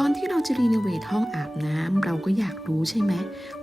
ก่อนที่เราจะรีโนเวทห้องอาบน้ำเราก็อยากรู้ใช่ไหม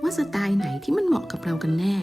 ว่าสไตล์ไหนที่มันเหมาะกับเรากันแน่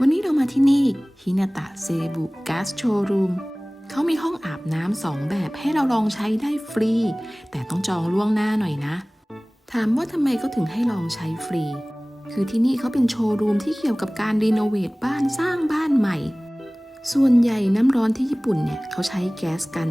วันนี้เรามาที่นี่ฮินาตะเซบุก a สโชรูมเขามีห้องอาบน้ำสองแบบให้เราลองใช้ได้ฟรี แต่ต้องจองล่วงหน้าหน่อยนะ ถามว่าทำไมเขาถึงให้ลองใช้ฟรี คือที่นี่เขาเป็นโชว์รูมที่เกี่ยวกับการรีโนเวทบ้านสร้างบ้านใหม่ ส่วนใหญ่น้ำร้อนที่ญี่ปุ่นเนี่ยเขาใช้แก๊สกัน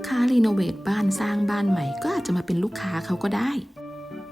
กค้ารีโนเวทบ้านสร้างบ้านใหม่ ก็อาจจะมาเป็นลูกค้าเขาก็ได้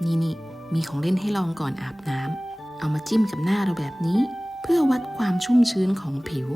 นี่นี่มีของเล่นให้ลองก่อนอาบน้ำเอามาจิ้มกับหน้าเราแบบนี้ เพื่อวัดความชุ่มชื้นของผิว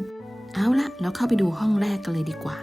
เอาละเราเข้าไปดูห้องแรกกันเลยดีกว่า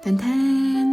แทนแทน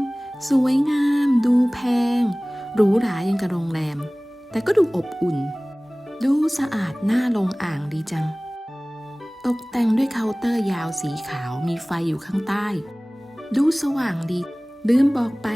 สวยงาม ดูแพงหรูหรายังกับโรงแรม แต่ก็ดูอบอุ่น ดูสะอาดหน้าลงอ่างดีจัง ตกแต่งด้วยเคาน์เตอร์ยาวสีขาวมีไฟอยู่ข้างใต้ ดูสว่างดี ลืมบอกไป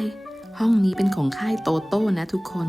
ห้องนี้เป็นของค่ายโตโต้นะทุกคน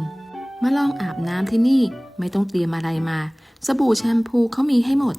มาลองอาบน้ำที่นี่ไม่ต้องเตรียมอะไรมา สบู่แชมพูเขามีให้หมด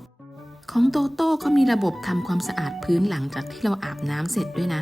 ของโตโต้เขามีระบบทำความสะอาดพื้นหลังจากที่เราอาบน้ำเสร็จด้วยนะ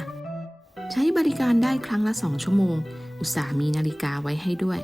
ใช้บริการได้ครั้งละ 2 ชั่วโมง อุตส่ามีนาฬิกาไว้ให้ด้วย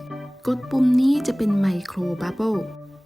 กดปุ่มนี้จะเป็นไมโครบับเบิล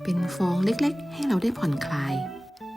เป็นฟองเล็กๆ ให้เราได้ผ่อนคลาย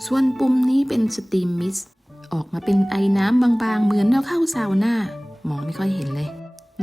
ส่วนปุ่มนี้เป็นสตีมมิสออกมาเป็นไอน้ำบางๆ เหมือนเราเข้าซาวน่า มองไม่ค่อยเห็นเลย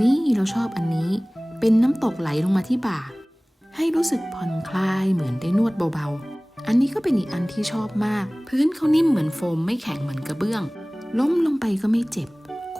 นี่เราชอบอันนี้ เป็นน้ำตกไหลลงมาที่บ่า ให้รู้สึกผ่อนคลายเหมือนได้นวดเบาๆ อันนี้ก็เป็นอีกอันที่ชอบมาก พื้นเขานิ่มเหมือนโฟมไม่แข็งเหมือนกระเบื้อง ล้มลงไปก็ไม่เจ็บ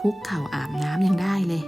คุกเข่าอาบน้ำยังได้เลย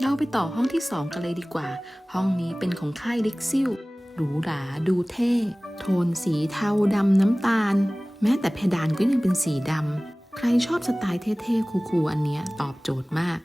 เราไปต่อห้องที่สองกันเลยดีกว่า ห้องนี้เป็นของค่ายลิกซิลหรูหราดูเท่ โทนสีเทาดำน้ำตาล แม้แต่เพดานก็ยังเป็นสีดำ ใครชอบสไตล์เท่ๆ คูลๆ อันเนี้ยตอบโจทย์มาก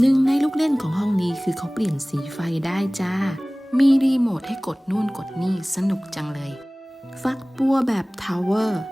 หนึ่งในลูกเล่นของห้องนี้คือเขาเปลี่ยนสีไฟได้จ้า มีรีโมทให้กดนู่นกดนี่สนุกจังเลย ฟักบัวแบบทาวเวอร์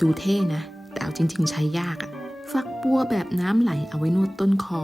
ดูเท่นะ แต่เอาจริงๆ ใช้ยากอะฟักบัวแบบน้ำไหลเอาไว้นวดต้นคอ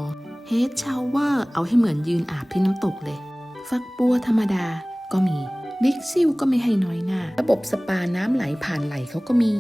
เฮดชาวเวอร์เอาให้เหมือนยืนอาบที่น้ำตกเลย ฟักบัวธรรมดาก็มีบิ๊กซิลก็ไม่ให้น้อยหน้า ระบบสปาน้ำไหลผ่านไหลเขาก็มี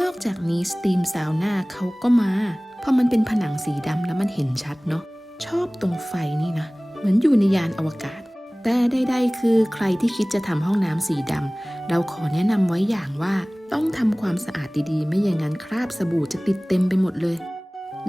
นอกจากนี้สตีมซาวน่าเขาก็มาเพราะมันเป็นผนังสีดำแล้วมันเห็นชัดเนาะชอบตรงไฟนี่นะ เหมือนอยู่ในยานอวกาศ แต่ใดๆคือใครที่คิดจะทำห้องน้ำสีดำเราขอแนะนำไว้อย่างว่าต้องทำความสะอาดดีๆ ไม่อย่างนั้นคราบสบู่จะติดเต็มไปหมดเลย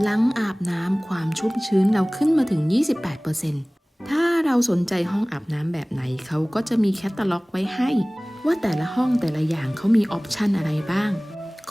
หลังอาบน้ำความชุ่มชื้นเราขึ้นมาถึง 28%ถ้าเราสนใจห้องอาบน้ำแบบไหนเขาก็จะมีแคตตาล็อกไว้ให้ ว่าแต่ละห้องแต่ละอย่างเขามีออปชันอะไรบ้าง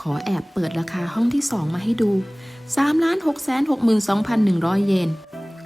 ขอแอบเปิดราคาห้องที่ 2 มาให้ดู 3 6 6 2 1 0 0 เยน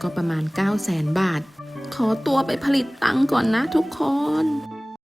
ก็ประมาณ 9 0 0 0 0 0 บาท ขอตัวไปผลิตตังก่อนนะทุกคน